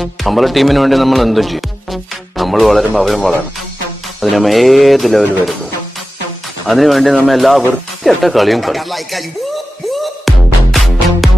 നമ്മളെ ടീമിന് വേണ്ടി നമ്മൾ എന്തും ചെയ്യും. നമ്മൾ വളരുമ്പോൾ അവരും വളരണം. അതിന് ഏത് ലെവൽ വരുമ്പോൾ അതിനുവേണ്ടി നമ്മൾ എല്ലാ വൃത്തിയട്ട കളിയും കളിക്കും.